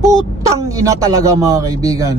Putang ina talaga mga kaibigan.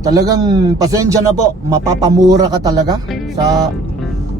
Talagang pasensya na po, mapapamura ka talaga sa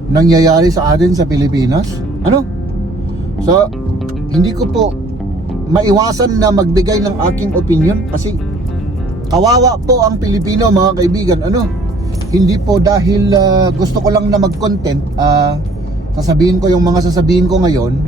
nangyayari sa atin sa Pilipinas. Ano? So, hindi ko po maiwasan na magbigay ng aking opinion kasi kawawa po ang Pilipino mga kaibigan. Ano? Hindi po dahil ah, gusto ko lang na mag-content, ah, sasabihin ko yung mga sasabihin ko ngayon,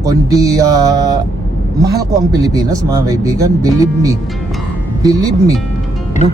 kundi ah, mahal ko ang Pilipinas mga kaibigan. Believe me. Believe me. No?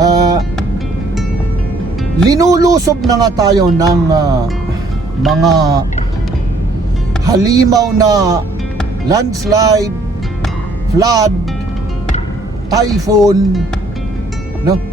Ah, linulusob na nga tayo ng ah, mga halimaw na landslide, flood, typhoon, no?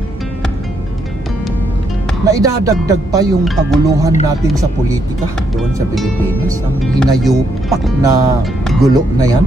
Na idadagdag pa yung kaguluhan natin sa politika doon sa Pilipinas, ang hinayupak na gulo na yan,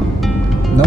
no?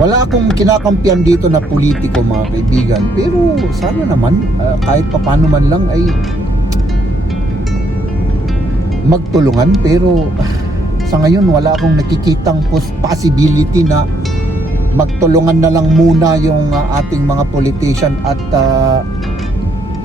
Wala akong kinakampiyan dito na politiko mga kaibigan, pero sana naman ah, kahit papano man lang ay magtulungan pero ah, sa ngayon wala akong nakikitang pos- possibility na magtulungan na lang muna yung ah, ating mga politician at ah,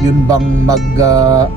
yun bang mag ah,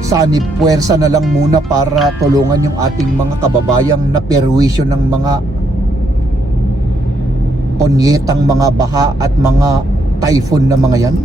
sanib puwersa na lang muna para tulungan yung ating mga kababayang na perwisyo ng mga ponyetang mga baha at mga typhoon na mga yan?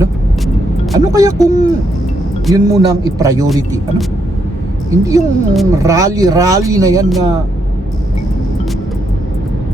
No? ano kaya kung yun muna ang i-priority? Ano? Hindi yung rally rally na yan na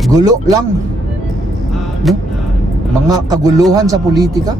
gulo lang. No? Mga kaguluhan sa politika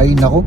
ay nako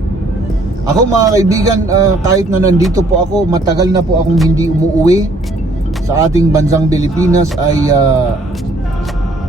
ako mga kaibigan ah, kahit na nandito po ako matagal na po akong hindi umuwi sa ating bansang Pilipinas ay ah,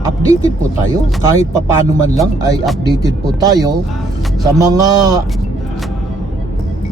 updated po tayo. Kahit papano man lang ay updated po tayo sa mga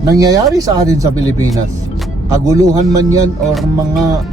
nangyayari sa atin sa Pilipinas. Kaguluhan man yan or mga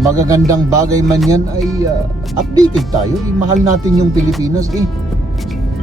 magagandang bagay man yan ay ah, updated tayo. Eh, mahal natin yung Pilipinas eh.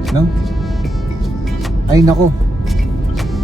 No? Ay nako.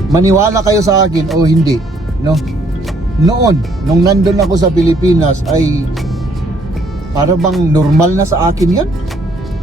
Maniwala kayo sa akin o hindi no? Noon nung nandun ako sa Pilipinas ay para bang normal na sa akin yan.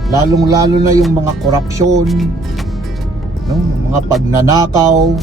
Lalong lalo na yung mga korupsyon no? Mga pagnanakaw.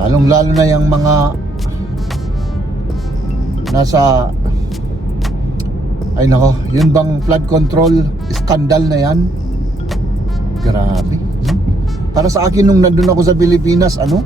Lalong lalo na yung mga nasa ay nako yun bang flood control scandal na yan? Grabe? Para sa akin nung nandun ako sa Pilipinas ano?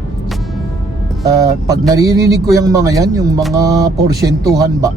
Ah, pag naririnig ko yung mga yan yung mga porsyentuhan ba?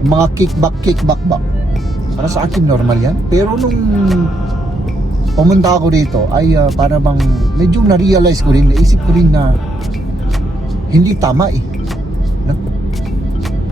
Yung mga kickback kickback ba? Para sa akin normal yan. Pero nung pumunta ako dito ay ah, para bang medyo na-realize ko rin naisip ko rin na hindi tama eh. No?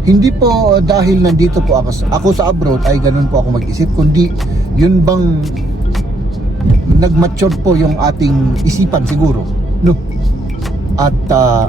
hindi po dahil nandito po ako, ako sa abroad ay ganun po ako mag-isip kundi yun bang nag-mature po yung ating isipan siguro. No? At ah,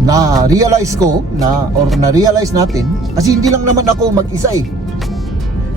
na-realize ko na or na-realize natin kasi hindi lang naman ako mag-isa eh.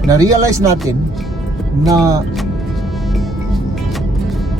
Na-realize natin na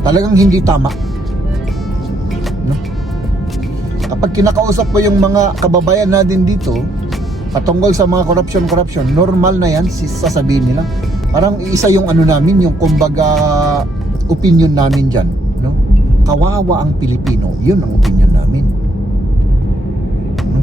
talagang hindi tama. No? kapag kinakausap ko yung mga kababayan natin dito patungkol sa mga corruption corruption normal na yan sasabihin nila parang isa yung ano namin yung kumbaga opinion namin dyan no? kawawa ang Pilipino yun ang opinion namin no?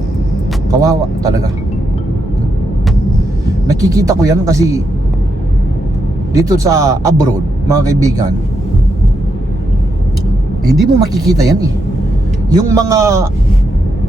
kawawa talaga no? nakikita ko yan kasi dito sa abroad mga kaibigan hindi mo makikita yan eh yung mga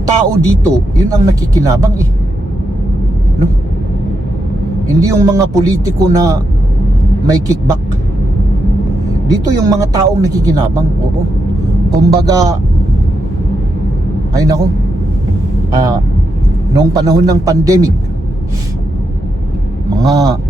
tao dito yun ang nakikinabang eh hindi yung mga politiko na may kickback. Dito yung mga taong nakikinabang oo. Kumbaga ay nako ah noong panahon ng pandemic mga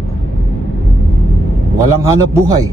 walang hanap buhay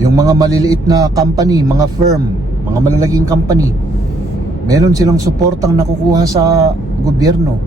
yung mga maliliit na company, mga firm, mga malalaking company meron silang suportang nakukuha sa gobyerno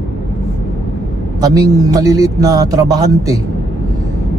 kaming maliliit na trabahante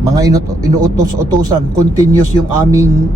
mga inut- inuutos-utosan continuous yung aming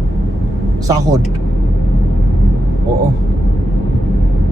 sahod oo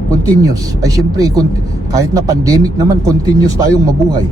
Continuous. Ay syempre, con- kahit na pandemic naman, continuous tayong mabuhay.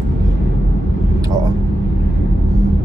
Oo.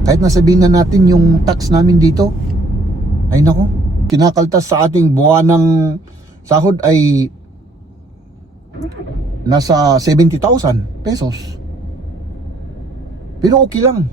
Kahit na sabihin na natin yung tax namin dito, ay nako, kinakaltas sa ating buwanang sahod ay nasa 70,000 pesos. Pero okay lang.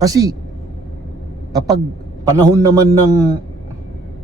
Kasi kapag panahon naman ng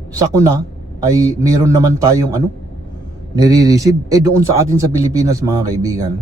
sakuna ay meron naman tayong ano nire-receive. Eh doon sa atin sa Pilipinas mga kaibigan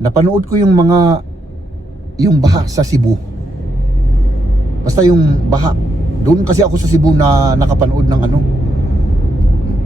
napanood ko yung mga yung baha sa Cebu. Basta yung baha. Doon kasi ako sa Cebu na nakapanood ng ano.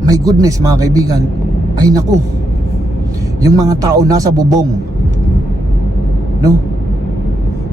My goodness mga kaibigan. Ay nako yung mga tao nasa bubong no?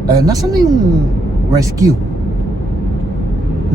Uh, nasa na yung rescue?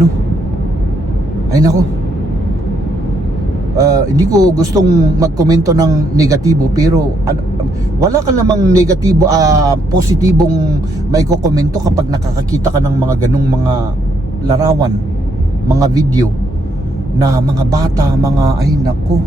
No? Ay nako. Ah, hindi ko gustong magkomento ng negatibo pero ano, wala ka namang negatibo ah positibong may kokomento kapag nakakakita ka ng mga ganong mga larawan mga video na mga bata mga ay nako.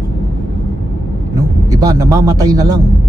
No? Iba namamatay na lang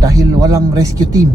dahil walang rescue team.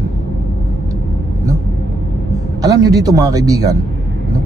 No? Alam nyo dito mga kaibigan no?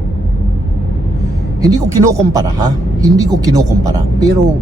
Hindi ko kinukumpara ha? Hindi ko kinukumpara. Pero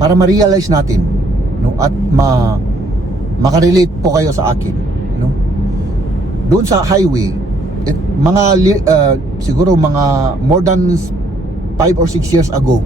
para ma-realize natin no? At ma makarelate po kayo sa akin no? Doon sa highway it, mga uh, siguro mga more than 5 or 6 years ago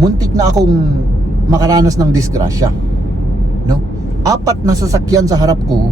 muntik na akong makaranas ng disgrasya apat na sasakyan sa harap ko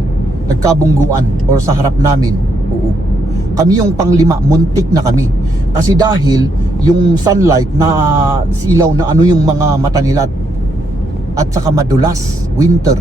nagkabungguan or sa harap namin. Oo. Kami yung panglima muntik na kami. Kasi dahil yung sunlight na silaw na ano yung mga mata nila at saka madulas winter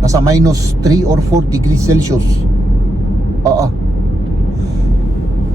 nasa minus 3 or 4 degrees Celsius. Oo.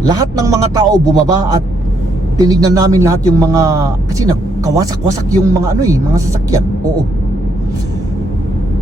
Lahat ng mga tao bumaba at tinignan namin lahat yung mga kasi nagkawasak-wasak yung mga ano eh mga sasakyan. Oo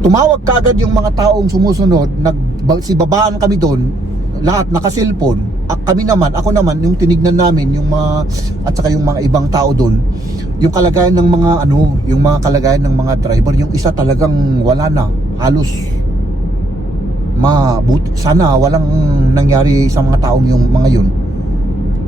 tumawag kaagad yung mga taong sumusunod. Nag si babaan kami doon. Lahat naka-cellphone. Ak kami naman ako naman yung tinignan namin yung mga at saka yung mga ibang tao doon. Yung kalagayan ng mga ano yung mga kalagayan ng mga driver yung isa talagang wala na. Halos mabut sana walang nangyari sa mga taong yung mga yun.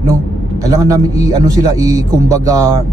No? Kailangan namin i ano sila i kumbaga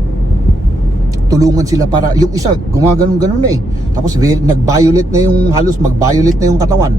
tulungan sila para yung isa gumaganon ganon na eh. Tapos nag-violet na yung halos mag-violet na yung katawan.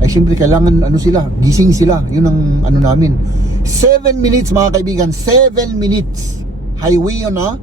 Ay siyempre kailangan ano sila gising sila. Yun ang ano namin. 7 minutes mga kaibigan. 7 minutes. Highway yun ha?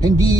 Hindi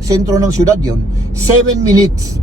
sentro ng syudad yun. 7 minutes.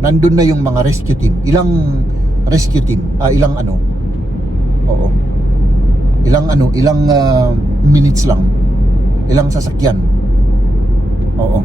Nandun na yung mga rescue team. Ilang rescue team? Ah, ilang ano? Oo. Ilang ano? Ilang ah, minutes lang. Ilang sasakyan oo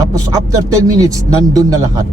tapos after 10 minutes nandun na lahat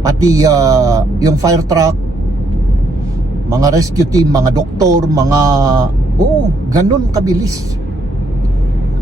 pati ah, yung fire truck mga rescue team mga doktor mga oo ganun kabilis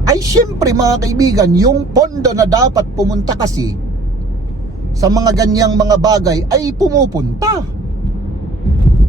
ay syempre mga kaibigan yung pondo na dapat pumunta kasi sa mga ganyang mga bagay ay pumupunta.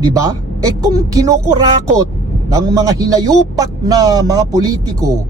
'Di ba? Eh kung kinukurakot ng mga hinayupak na mga politiko,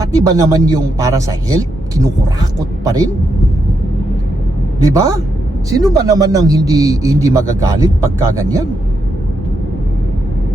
pati ba naman yung para sa health kinukurakot pa rin? 'Di ba? Sino ba naman ang hindi hindi magagalit pagka ganyan?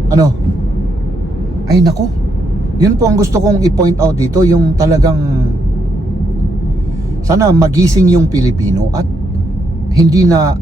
Ano? Ay nako. Yun po ang gusto kong i-point out dito, yung talagang sana magising yung Pilipino at hindi na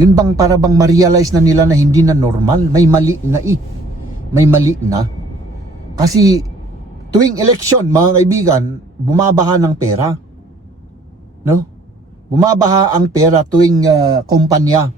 yun bang para bang ma-realize na nila na hindi na normal may mali na eh may mali na kasi tuwing eleksyon mga kaibigan bumabaha ng pera. No? Bumabaha ang pera tuwing ah, kumpanya.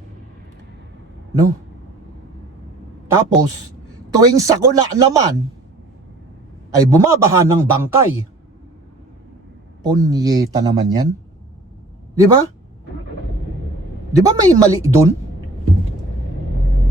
No? Tapos tuwing sakuna naman ay bumabaha ng bangkay. Ponyeta naman yan. Di ba? Di ba may mali doon?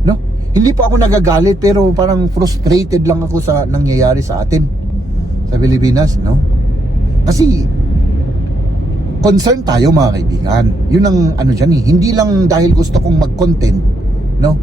No? Hindi po ako nagagalit pero parang frustrated lang ako sa nangyayari sa atin sa Pilipinas, no? Kasi concern tayo mga kaibigan. Yun ang ano diyan eh. Hindi lang dahil gusto kong mag-content, no?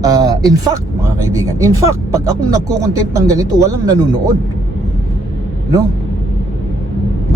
Ah, in fact, mga kaibigan. In fact, pag akong nagko-content ng ganito, walang nanonood. No?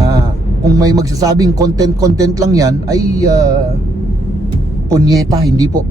Ah, kung may magsasabing content-content lang yan, ay ah, punyeta, hindi po.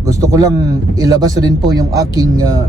Gusto ko lang ilabas rin po yung aking uh,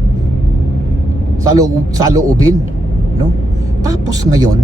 salo, saloobin. No? Tapos ngayon,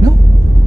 no?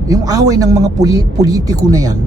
Yung away ng mga puli- politiko na yan,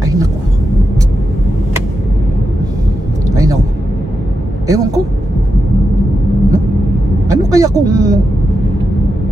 ay naku. Ay naku. Ewan ko. No? Ano kaya kung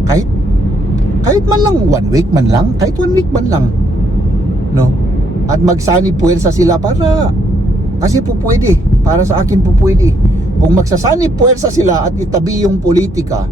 kahit kahit man lang one week man lang, kahit one week man lang. No? At magsani puwersa sila para kasi po pwede, para sa akin po pwede. Kung magsasani puwersa sila at itabi yung politika,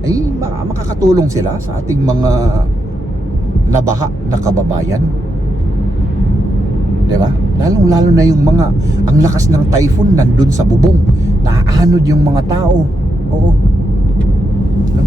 ay ma- makakatulong sila sa ating mga nabaha na kababayan. 'Di ba? Lalong lalo na yung mga ang lakas ng typhoon nandun sa bubong. Naaanod yung mga tao. Oo. No?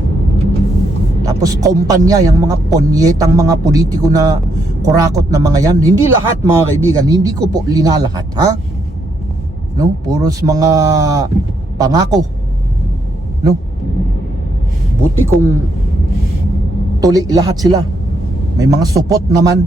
Tapos kumpanya yung mga ponyetang mga politiko na kurakot na mga yan. Hindi lahat mga kaibigan, hindi ko po linalahat, ha? No? Puros mga pangako. Buti kung tuli lahat sila. May mga supot naman.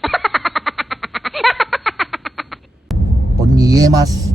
Ponyemas.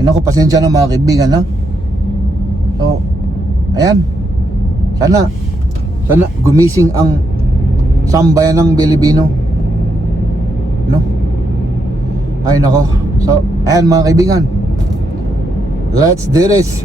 Yan ako, pasensya na mga kaibigan, ha? So, ayan. Sana, sana gumising ang sambayan ng Pilipino. No? Ay nako. So, ayan mga kaibigan. Let's do this.